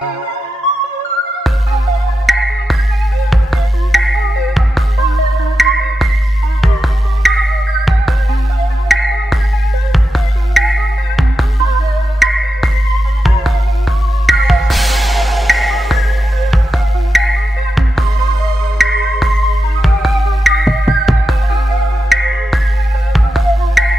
Música